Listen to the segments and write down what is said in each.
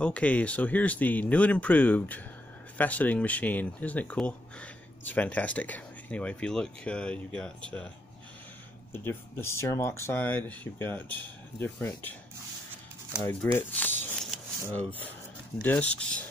Okay, so here's the new and improved faceting machine. Isn't it cool? It's fantastic. Anyway, if you look, uh, you've got uh, the, the cerium oxide, you've got different uh, grits of discs.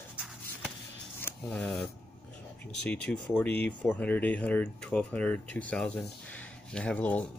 Uh, you can see 240, 400, 800, 1200, 2000. And I have a little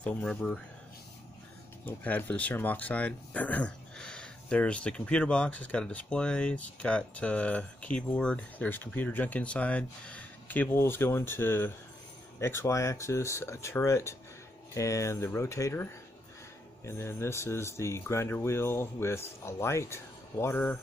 foam rubber little pad for the cerium oxide. There's the computer box, it's got a display, it's got a uh, keyboard, there's computer junk inside. Cables going to XY axis, a turret, and the rotator. And then this is the grinder wheel with a light, water,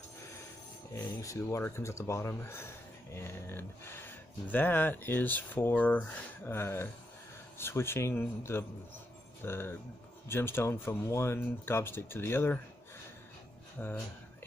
and you see the water comes at the bottom. And that is for uh, switching the, the gemstone from one stick to the other. Uh,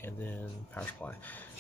and then power supply.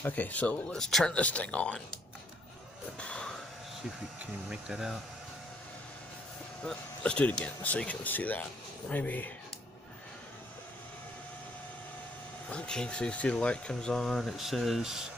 Okay, so let's turn this thing on. See if we can make that out. Uh, let's do it again so you can see that. Maybe. Okay, so you see the light comes on. It says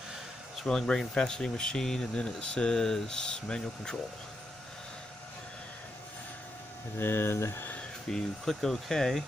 swelling, breaking, faceting machine, and then it says manual control. And then if you click OK,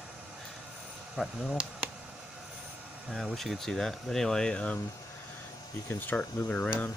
right in the middle, I wish you could see that. But anyway, um, you can start moving around.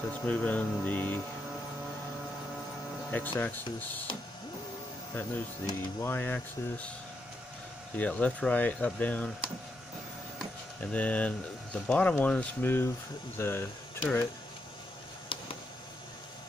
So it's moving the x-axis. That moves the y-axis. So you got left, right, up, down. And then the bottom ones move the turret.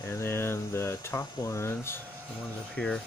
And then the top ones, the ones up here,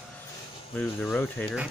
move the rotator.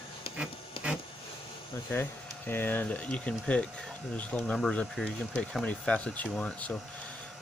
Okay, and you can pick, there's little numbers up here, you can pick how many facets you want. So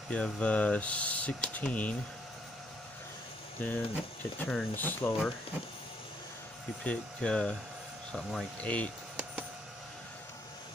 you have uh, 16, then it turns slower. If you pick uh, something like 8,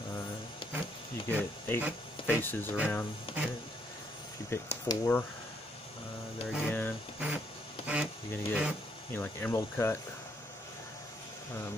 uh, you get 8 faces around it. If you pick 4, uh, there again, you're to get you know, like emerald cut. Um,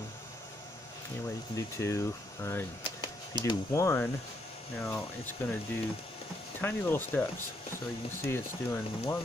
anyway, you can do two. Uh, if you do one, now it's going to do tiny little steps. So you can see it's doing one.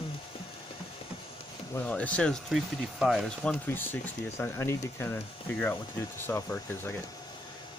Well, it says 355. It's one 360. It's, I, I need to kind of figure out what to do with the software because I get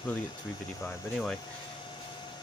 really get 355. But anyway,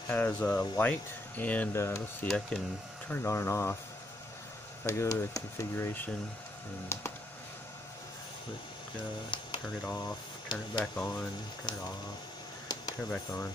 has a light and uh, let's see, I can turn it on and off. If I go to configuration and click, uh, turn it off, turn it back on, turn it off, turn it back on.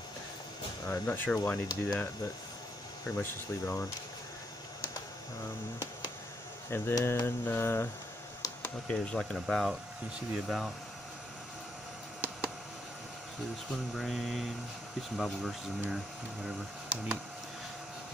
Uh, I'm not sure why I need to do that, but pretty much just leave it on. Um, and then, uh, okay, there's like an about. Can you see the about? So the Swirling Brain, get some Bible verses in there, whatever, neat.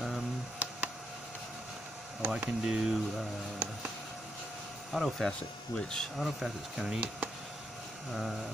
Um, oh, I can do uh, auto facet, which auto facet is kind of neat. Uh,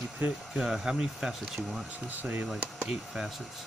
you pick uh, how many facets you want. So let's say like eight facets,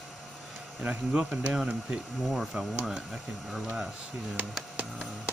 and I can go up and down and pick more if I want. I can or less, you know, uh,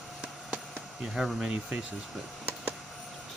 you know, however many faces. But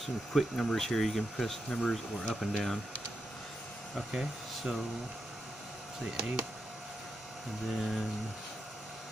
some quick numbers here. You can press numbers or up and down. Okay, so say eight, and then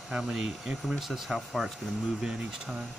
how many increments? That's how far it's going to move in each time,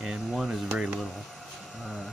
and one is very little. Uh,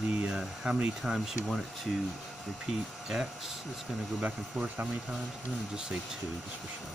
the uh, how many times you want it to repeat X. It's going to go back and forth how many times? I'm going to just say two, just for show.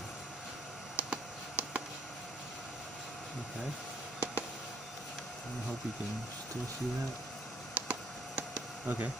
Okay. I hope you can still see that. Okay.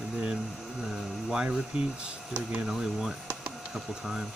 And then the Y repeats, there again, only want a couple times.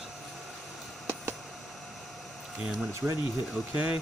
And when it's ready, you hit OK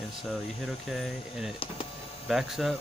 and so you hit OK and it backs up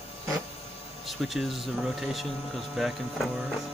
switches the rotation goes back and forth.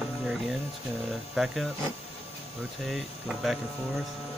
And there again it's going to back up rotate go back and forth.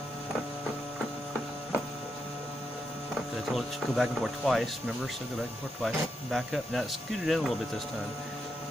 I told it to go back and forth twice remember? So go back and forth twice back up. Now scoot it in a little bit this time.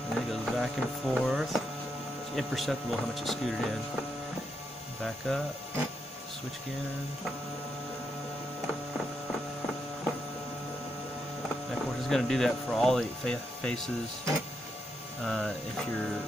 And then it goes back and forth. It's imperceptible how much it scooted in. Back up switch again. And of course, it's going to do that for all the fa faces. Uh, if you're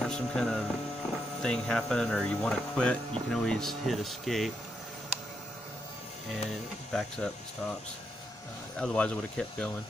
have some kind of thing happen or you want to quit, you can always hit escape and it backs up and stops. Uh, otherwise, it would have kept going.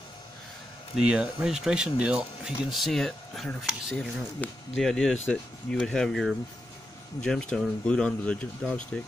The uh, registration deal, if you can see it, I don't know if you can see it or not, but the idea is that you would have your gemstone glued onto the dop stick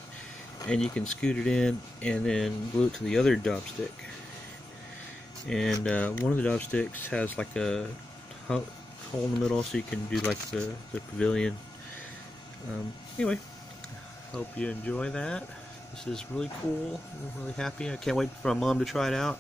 and you can scoot it in and then glue it to the other dop stick. And uh, one of the dop sticks has like a hole in the middle so you can do like the, the pavilion. Um, anyway, hope you enjoy that. This is really cool. I'm really happy. I can't wait for my mom to try it out.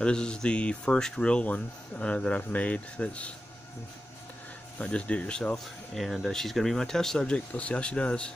Uh, this is the first real one uh, that I've made that's just do it yourself. And uh, she's going to be my test subject. Let's see how she does.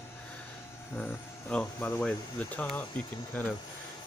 Uh, oh, by the way, the top you can kind of,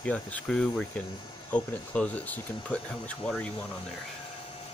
you got like a screw where you can open it and close it so you can put how much water you want on there.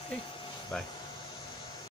Okay, bye.